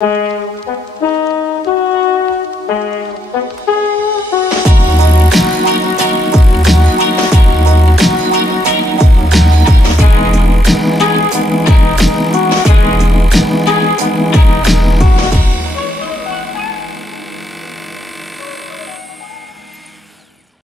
you.